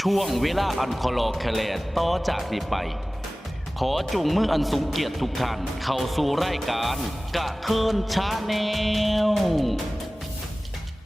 ช่วงเวลาอันคลอแคลต่อจากนี้ไป ขอจุงมืออันสูงเกียรติทุกท่านเข้าสู่รายการกระเทินชาแนล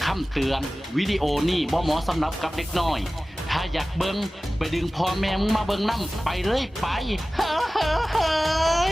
คำเตือนวิดีโอนี้บ่เหมาะสำหรับกับเด็กน้อย ถ้าอยากเบิงไปดึงพ่อแม่มึงมาเบิงน้ำไปเลยไปเฮ้เฮ้เฮ้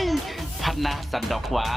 ยพันนะสันดอกว่า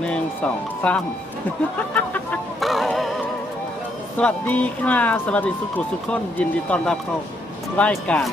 หนึ่งสองสาม สวัสดีค่ะ สวัสดีสุขุสุขคนยินดีต้อนรับเข้ารายการ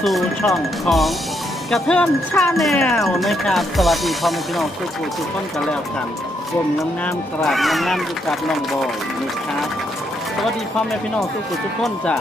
สู่ช่องของกระเทือนชาแนลนะครับสวัสดีพ่อแม่พี่น้องสุขุสุขคนกันแล้วกันรวมน้ำงามกราบน้ำงามอยู่กับน้องบอยนะครับ สวัสดีพ่อแม่พี่น้องสุขุสุขคนจ้ะ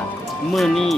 มือนี้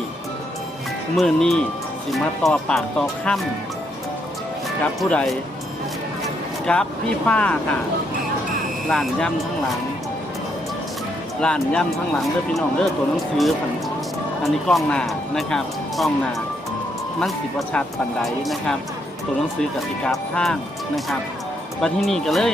มือนี้สิมาต่อปากต่อค่ำกับผู้ใดครับพี่ป้าค่ะร้านย่ำทั้งหลัง ร้านย่ำทั้งหลังเด้อพี่น้องเด้อตัวหนังสือพันอันนี้กล้องหน้านะครับกล้องหน้ามันสิบวชัดปันใดนะครับ ตัวหนังสือกับสิกราฟข้างนะครับบัดที่นี่ก็เลย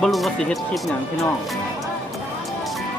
บรูว่าสิเฮ็ดคลิปอย่างพี่น้อง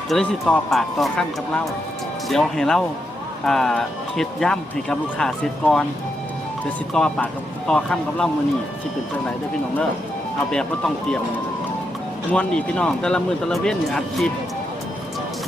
ก็เลยสิต่อปากต่อข้ามกับเล่าเดี๋ยวให้เล่าอ่าเฮ็ดย่ำให้กับลูกค้าเสร็จก่อนเดี๋ยวสิต่อปากกับต่อข้ามกับเล่ามือนี่ที่เป็นจังไรเด้อพี่น้องเด้อเอาแบบว่าต้องเตรียมเนี่ยมวนดีพี่น้องแต่ละมือแต่ละเว้นนี่อัดคลิป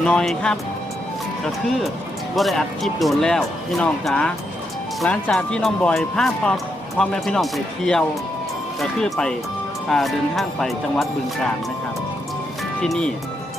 หน่อยครับ ก็คือบ่ได้อัดคลิปโดนแล้วพี่น้องจ๋าหลังจากที่น้องบอยพาพ่อพ่อแม่พี่น้องไปเที่ยว ก็คือไปอเดินทางไปจังหวัดบึงกาฬนะครับ ที่นี่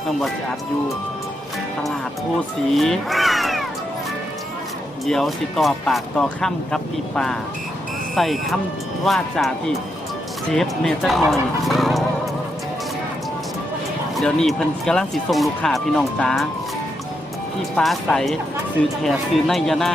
น้องบอยจะอัดอยู่ตลาดโพสีเดี๋ยวสิต่อปากต่อค่ำกับพี่ป่าใส่คำว่าจาที่เจ็บเนี่ยจักหน่อย เดี๋ยวนี้เพิ่นกำลังสิส่งลูกค้าพี่น้องจ้าพี่ฟ้าใสซื้อแถซื้อในยานา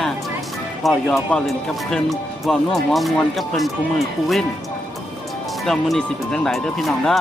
เป้ายอเป้าเล่นกับเพิ่นเว้านัวหัวมวนกับเพิ่นคู่มือคู่เว้นแล้วมื้อนี้สิเป็นจังไดเด้อพี่น้องเด้อ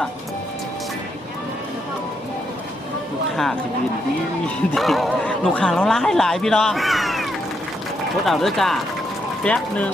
ลูกค้าสิยืนดีดีลูกค้าเราหลายหลายพี่น้องกดเอาด้วยจ้าแป๊บหนึ่ง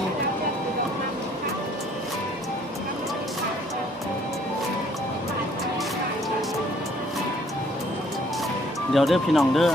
เดี๋ยวเด้อพี่น้องเด้อ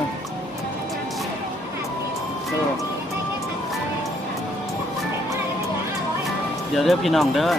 เดี๋ยวเด้อพี่น้องเด้อ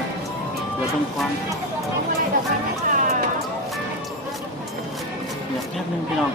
เดี๋ยวเพิ่งควันเดี๋ยวแป๊บหนึงพี่น้อง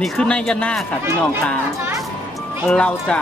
นี่คือในยานาค่ะพี่น้องคะเราจะ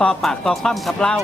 ต่อปากต่อความกับเรา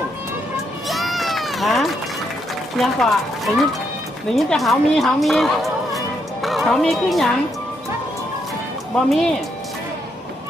ฮะ ยังกว่าอย่างนี้อย่างนี้จะหามีหามีหามีคือหยังบ่มี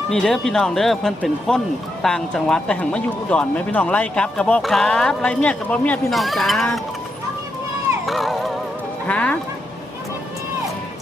นี่เด้อพี่น้องเด้อเพิ่นเป็นคนต่างจังหวัดแต่หังมาอยู่อุดรไหมพี่น้องไล่ครับกระบอกครับไล่เมียกระบอกเมียพี่น้องจ้าฮะ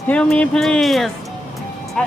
Help me please ไอ้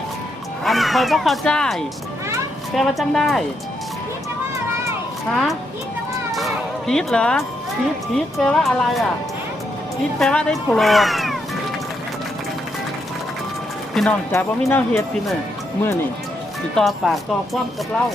อันคอยบอกเข้าใจแปลว่าจังได้ ฮะ พีทเหรอ พีทพีทแปลว่าอะไรอะพีทแปลว่าได้โปรดพี่น้องจ๋าบ่มีแนวเฮ็ดพี่น้องมื้อนี่สิต่อปากต่อความกับเรา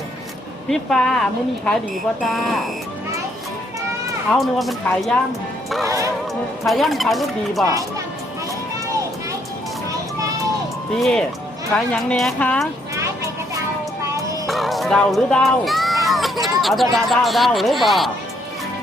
พี่ฟ้ามื้อนี้ขายดีบ่จ้าเอานึกว่ามันขายย่ำขายย่ำขายรถดีบ่พี่ขายหยังแหน่คะเดาหรือเดาเอาแต่ดาวดาวดาวเลยบ่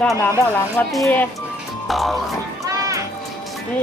ดาวหน้าดาวหลังว่าตีตี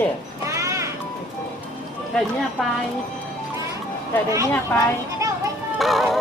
ไก่เนี่ยไปไก่เดเนี่ยไป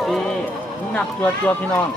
ตีหนักตัวตัวพี่น้อง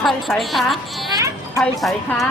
ใครใส่คะใครใส่คะ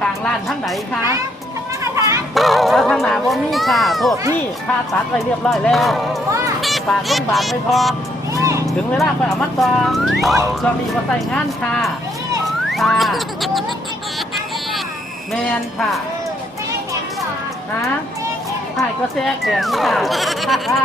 ทางร้านทั้งไหนคะแล้วทางหนาบ่มีค่ะ โทษพี่ค่าตัดไปเรียบร้อยแล้ว บาทลงบาทไม่พอ ถึงเวลาไปเอามาต่อจะมีมาใส่งานค่ะค่ะแมนค่ะฮะใช่ก็แซ่แข็งค่ะ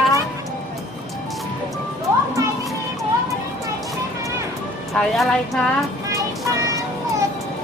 ไข่อะไรคะ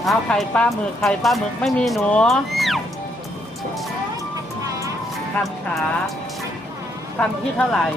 เอาไข่ปลาหมึกไข่ปลาหมึกไม่มีหนูคำขาคำที่เท่าไหร่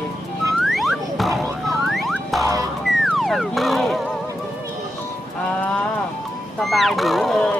ท่านพี่อ่าสบายดีเลย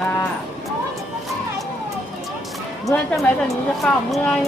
ค่ะเมื่อยจังไหนตอนนี้จะเข้าเมื่อย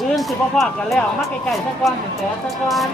ยืนสิบ่พอกันแล้วมาไกลๆสักก้อนแสนสักก้อน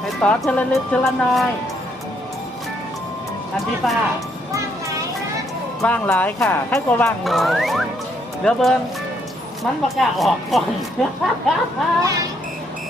ให้ต่อเทละนิดเทละน้อยอันที่ป้าว่างหลายค่ะใครก็ว่างหน่อยเดี๋ยวเบิ้ง มันประกล้าออกก่อน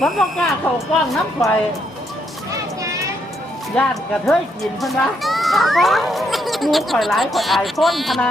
มันประกล้าเข้ากล้องน้ำไฟย่านกระเทยกินเพิ่นวะหมูข่อยหลายข่อยอายคนพะนะ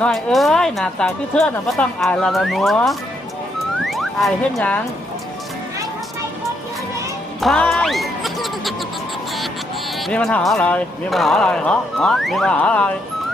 น้อยเอ้ยหน้าตาคือเธอน่ะบ่ต้องอายละละหนัวอายเฮ็ดหยังใช่มีปัญหาอะไร มีปัญหาอะไรเหรอฮะมีปัญหาอะไร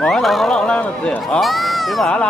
บอกให้เราเขาเล่าเล่าเสียเหรอมีปัญหาอะไร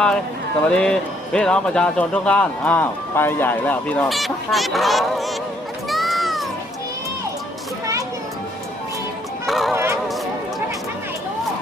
สวัสดี พี่น้องประชาชนทุกท่าน อ้าว ไปใหญ่แล้วพี่น้อง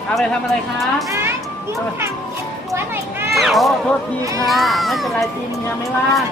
เอาไปทำอะไรคะโอ้โทษทีค่ะ ไม่เป็นไรทีนี้ยังไม่ว่าง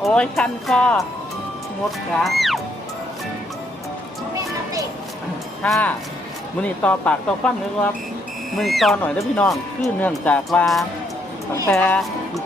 โอ้ยคันคองดกะค่ะมือนี่ต่อปากต่อฟันนึกว่า มือต่อหน่อยนะพี่น้อง คือเนื่องจากว่าตั้งแต่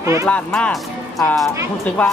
เปิดร้านมากอ่ารู้สึกว่า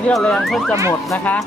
เรี่ยวแรงเพิ่งจะหมดนะคะ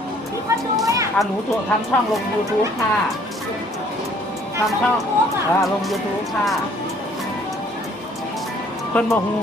อาหนูตัวทำช่องลง YouTube ค่ะทำช่องอ่าลง YouTube ค่ะ เพิ่นบ่ฮู้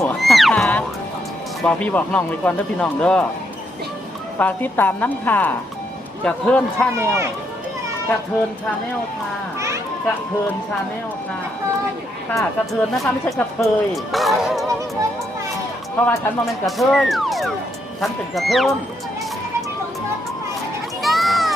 บอกพี่บอกน้องไว้ก่อนเด้อพี่น้องเด้อฝากติดตามน้ำค่ะกระเทินชาแนล กระเทินชาแนลค่ะ กระเทินชาแนลค่ะ ค่ะกระเทินนะคะไม่ใช่กระเทยเพราะว่าฉันมาเป็นกระเทยฉันเป็นกระเทิน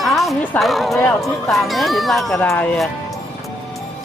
อ้าวนิสัยอีกแล้วติดตามเนี่ยเห็นว่ากระได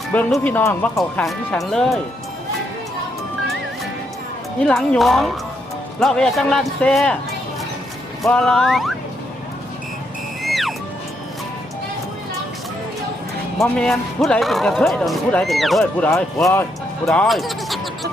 เบิ่งดูพี่น้องว่าเขาขางที่ฉันเลยนี่หลังหยวงเราไปจังลันเซ่บอลอ มอมเมนผู้ใดเป็นกระเทยเดี๋ยวนี้ผู้ใดเป็นกระเทยผู้ใดผู้ใดผู้ใด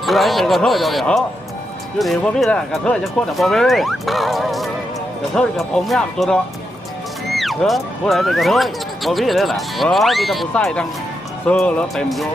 ผู้ใดเป็นกระเทยเดี๋ยวนี้เหรออยู่นี่พ่อพี่นะกระเทยจะโคตรอะพ่อพี่กระเทยกับผมย่ามตัวเนาะเฮ้อผู้ใดเป็นกระเทยพ่อพี่เลยล่ะเฮ้ยมีต่ผู้ใส่ดังเซอร์แล้วเต็มอยู่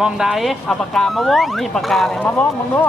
มองใดเอาปากกามาวงนี่ปากกาเนี่ยมาวงมึงดู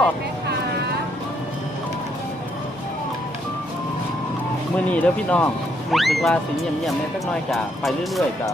มือนี้เด้อพี่น้อง รู้สึกว่าสีเงียบๆเนี่ยสักน่อยกะไปเรื่อยๆกะ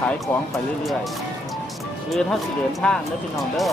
ขายของไปเรื่อยๆเรือถ้าสิเดินทางเด้อพี่น้องเด้อ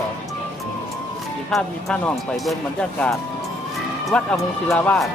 สีข้ามีข้าน้องไปเบิ่งบรรยากาศ วัดอมงศิลาวาส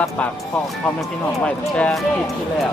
รับปากพ่อพ่อแม่พี่น้องไว้ตั้งแต่คลิปที่แล้ว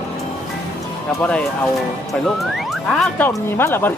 ก็บ่ได้เอาไปลงนะครับอ้าวเจ้ามีมันเหรอบ่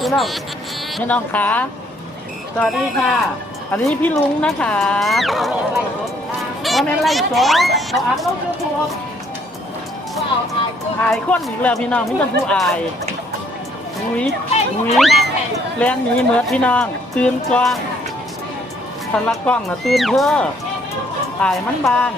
พี่น้องพี่น้องคะสวัสดีค่ะ อันนี้พี่ลุงนะคะ ว่าแม่นไล่สดเขาอัดลงยูทูบอายคนอีกแล้วพี่น้องมแต่ต้องผู้อายอุ้ยอุ้ยแล่นหนี้เหมือดพี่น้อง ตื่นกล้องทันละกกล้องนะตื่นเพ้ออายมันบาง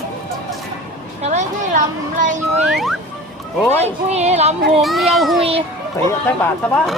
ก็เลยคุยลำอะไรยุยโอ้ยคุยลำหัวเมียวหุยเสียใส่บาทซะบ้าง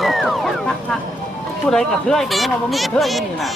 ผู้ใดกระเทยก็ยังมาบ่มีกระเทยอยู่นี่น่ะ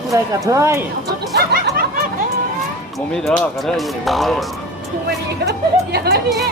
ผู้ใดกระเทย บ่มีเด้อกระเทยออยู่ในี่บ่มีคุยดีก็เดี๋ยวนี้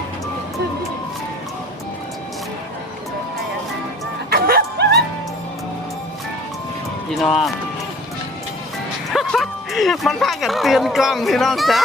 พี่น้องมันพากันเตือนกล้องพี่น้องจ้ะ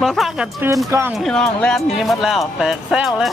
มันพากันตื่นกล้องพี่น้องแล่นนี้หมดแล้วแตกแซวเลย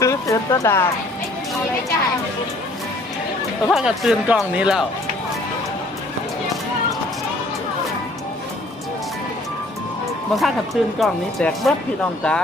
ตื่นตื่นตัวดาบ ไม่จ่ายมันพากันตื่นกล้องนี้แล้วมันพากันตื่นกล้องนี้แตกเบิดพี่น้องจ้า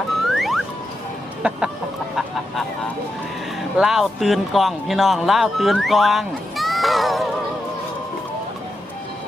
เล่าวตื่นกล้องพี่น้องเล่าวตื่นกล้อง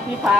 พี่ฟ้า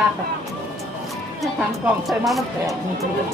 ทางกล้องใส่มามันแตกนี่เลย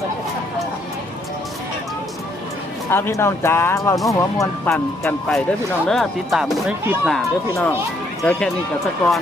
เอาพี่น้องจ้าเราโน้หัวมวลปั่นกันไปเด้อพี่น้องเด้อติดตามในคลิปหน้าเด้อพี่น้องเดี๋ยวแค่นี้กับสกอน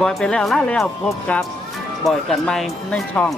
บอยไปแล้วล่าแล้วพบกับบอยกันใหม่ในช่อง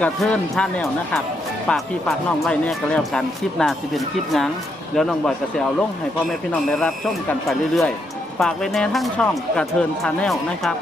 กระเทินชาแนลนะครับฝากพี่ฝากน้องไว้แน่ก็แล้วกันคลิปหน้าสิเป็นคลิปหยังเดี๋ยวน้องบอยก็จะเอาลงให้พ่อแม่พี่น้องได้รับชมกันไปเรื่อยๆ ฝากไว้แน่ทั้งช่องกระเทินชาแนลนะครับ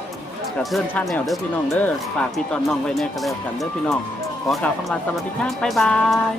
กระเทินชาแนลเด้อพี่น้องเด้อฝากพี่ตอนน้องไว้แน่ก็แล้วกันเด้อพี่น้องขอกล่าวคำว่าสวัสดีครับบ๊ายบาย